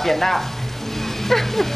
เปลี่ยนหน้า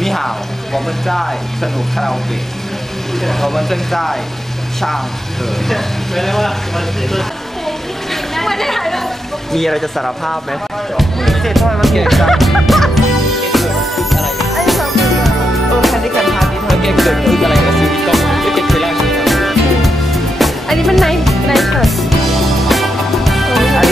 มีหาววอมเบิ้ลจ้าสนุกคาราโอเกะวอมเบิ้ลจ้าช่างเออมีอะไรจะสารภาพไหมเสร็จทำไมมันเก่งจังเออแพนด้กันพาดิเธอเก่งเกิดขึ้อะไรกับชีวิตก็ไม่เก่งไปแล้วอันนี้มันในในเกิด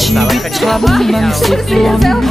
ชีวิตฉันมันสิบเสียล้น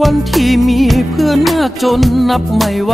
วันที่มีเพื่อนมากจนนับไม่ไหว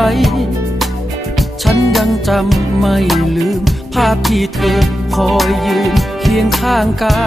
ฉันยังจำไม่ลืม ภาพที่เธอคอยยืนเคียงข้างกา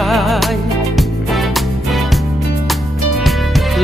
ย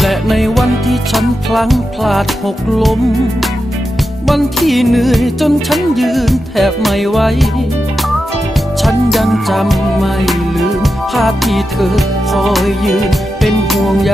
และในวันที่ฉันพลั้งพลาดหกล้ม วันที่เหนื่อยจนฉันยืนแทบไม่ไหวฉันยังจำไม่าพที่เธอคอยยืนเป็นห่วงใย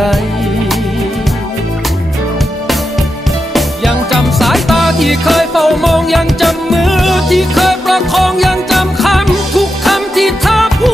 ยังจำสายตาที่เคยเฝ้ามองยังจำมือที่เคยประคองยังจำคำทุกคำที่เธอพูด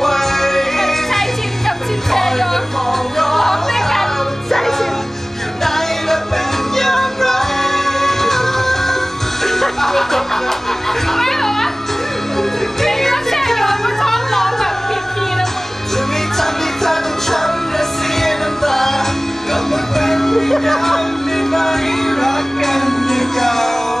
มาเป็น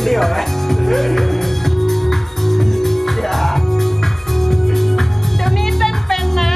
เอ็นเดียวไหมอย่าเดี๋ยวนี้เต้นเป็นนะ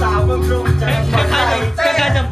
สาวบำรุงใจมาใส่เต้น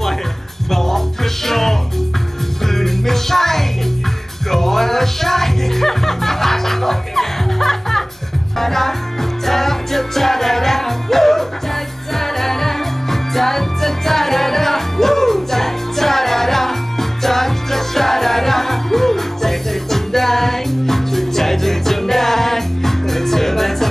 บอกเธอโชว์คืนไม่ใช่ก่อนละใช่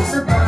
ท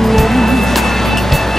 ดหกล้ม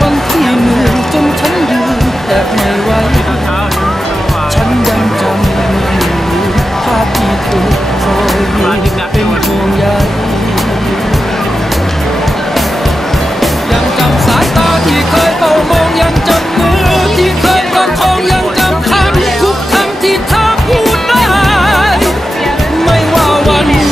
วันที่เหนื่อยจนฉันยืนแต่ไม่ไหว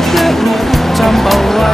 อรับและรู้จำเอาไว้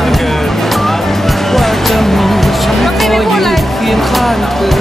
ว่าจะมีฉันคอยอยู่เคียงข้างเธอ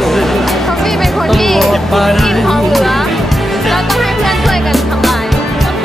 ท็อฟฟี่เป็นคนที่กินของเหลือเราต้องให้เพื่อนช่วยกันทำลาย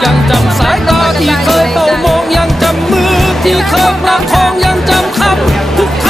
ยังจำสายตาที่เคยเฝ้ามองยังจำมือที่เคยประคองยังจำคำทุกคำ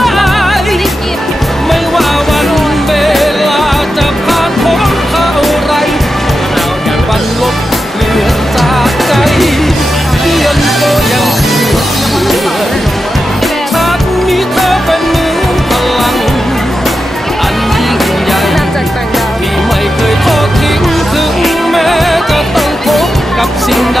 สิ่งใด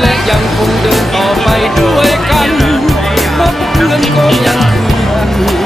และยังคงเดินต่อไปด้วยกันเพราะเพื่อนก็ยังคือ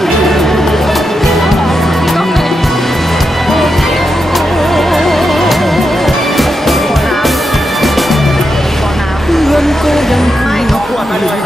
เพื่อนก็ยังคือ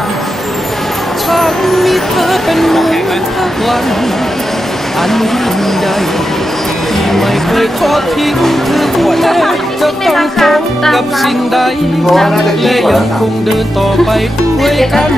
ฉันมีเธอเป็นเหมือนพลังอันยิ่งใหญ่ที่ ไม่เคยทอดทิ้งถึงแม้จะต้องพบกับสิ่งใดและยังคงเดินต่อไปด้วยกัน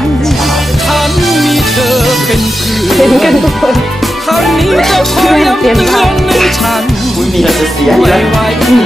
ฉันมีเธอเป็นเพื่อนคำนี้จะคอยย้ำเตือนในฉันมีอะไรจะเสียไม่ไหว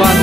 วัน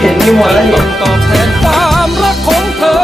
เห็นไม่หมดแล้วต้องตอบแทนความรักของเธอ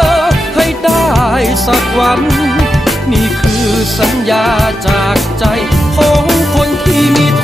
ให้ได้สักวัน นี่คือสัญญาจากใจของคนที่มีเธอ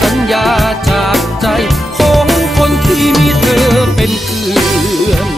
สัญญาจากใจ ของคนที่มีเธอเป็นเพื่อน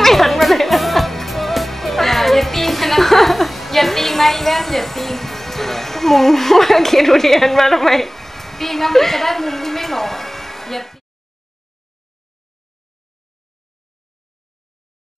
ไม่หันมาเลยนะ อย่าตีนนะอย่าตีนนะอีแว่นอย่าตีนมุมเมื่อกี้ดูดีหันมาทำไม ตีนนะมันจะได้มุมที่ไม่หล่ออย่า